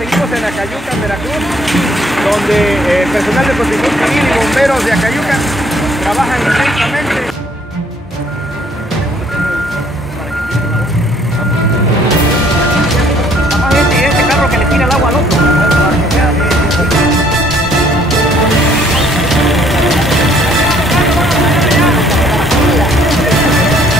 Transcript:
seguimos en Acayucan, Veracruz, donde eh, personal de protección civil y bomberos de Acayucan trabajan